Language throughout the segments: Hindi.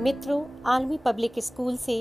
मित्रों, आलमी पब्लिक स्कूल से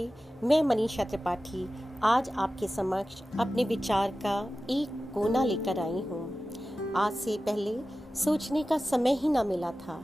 मैं मनीषा त्रिपाठी आज आपके समक्ष अपने विचार का एक कोना लेकर आई हूँ। आज से पहले सोचने का समय ही ना मिला था।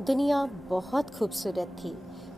दुनिया बहुत खूबसूरत थी।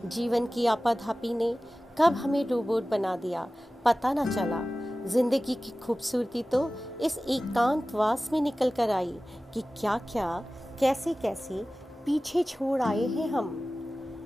जीवन की आपाधापी ने कब हमें रोबोट बना दिया, पता ना चला। ज़िंदगी की खूबसूरती तो इस एकांतवास में निकल कर आई कि क्या क्या कैसे कैसे पीछे छोड़ आए हैं हम।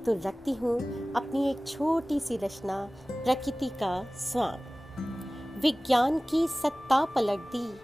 तो रखती हूँ अपनी एक छोटी सी रचना, प्रकृति का स्वांग विज्ञान की सत्ता पलट दी।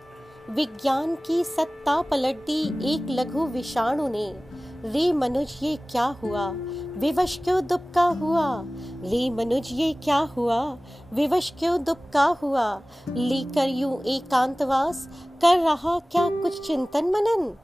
विज्ञान की सत्ता पलट दी एक लघु विषाणु ने। रे मनुज, ये क्या हुआ? विवश क्यों दुबका हुआ? रे मनुज, ये क्या हुआ? विवश क्यों दुबका हुआ? लेकर यूँ एकांतवास, कर रहा क्या कुछ चिंतन मनन?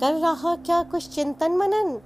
कर रहा क्या कुछ चिंतन मनन?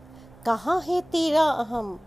कहाँ है तेरा अहम?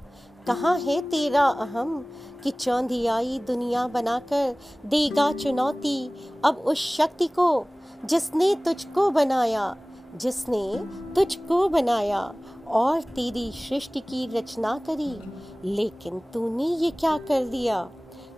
कहाँ है तेरा अहम? कि चौंधियाई दुनिया बनाकर देगा चुनौती। अब उस शक्ति को जिसने तुझको बनाया, जिसने तुझको बनाया, और तेरी सृष्टि की रचना करी। लेकिन तूने ये क्या कर दिया?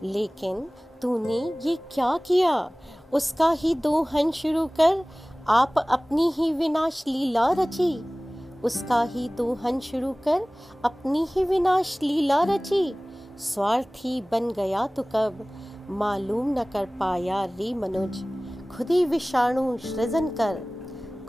लेकिन तूने ये क्या किया? उसका ही दोहन शुरू कर आप अपनी ही विनाश लीला रची। उसका ही दोहन शुरू कर, अपनी ही विनाश लीला रची। स्वार्थी बन गया तो कब, मालूम न कर पाया रे मनुज। खुद ही विषाणु सृजन कर,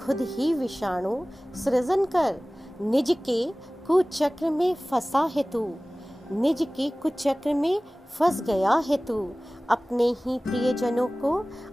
खुद ही विषाणु सृजन कर। निज के कुचक्र में फंसा है तू, निज के कुचक्र में फंस गया है तू। अपने ही प्रियजनों को,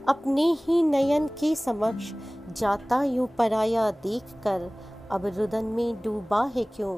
अपने ही नयन के समक्ष जाता यूँ पराया देख कर अब रुदन में डूबा है क्यों?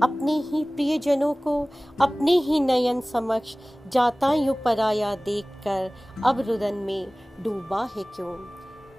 अपने ही प्रियजनों को, अपने ही नयन समक्ष जाता यूँ पराया देख कर अब रुदन में डूबा है क्यों?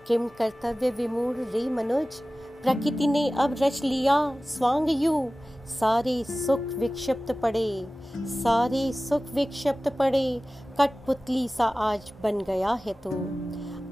किम कर्तव्य विमूढ़ रे मनोज? प्रकृति ने अब रच लिया स्वांग यू। सारे सुख विक्षिप्त पड़े, सारे सुख विक्षिप्त पड़े, कठपुतली सा आज बन गया है तू तो।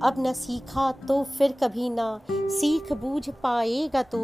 अब न सीखा तो फिर कभी ना, सीख बूझ पाएगा तो।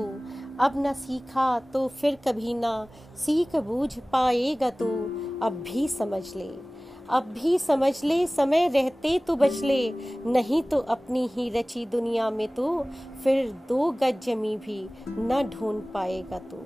अब न सीखा तो फिर कभी ना, सीख बूझ पाएगा तो। अब भी समझ ले, अब भी समझ ले, समय रहते तो बच ले। नहीं तो अपनी ही रची दुनिया में तो फिर दो गज जमी भी न ढूंढ पाएगा तो।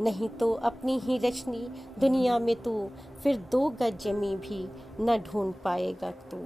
नहीं तो अपनी ही रचनी दुनिया में तो फिर दो गज जमी भी न ढूंढ पाएगा तो।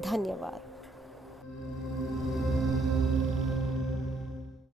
धन्यवाद। Thank you.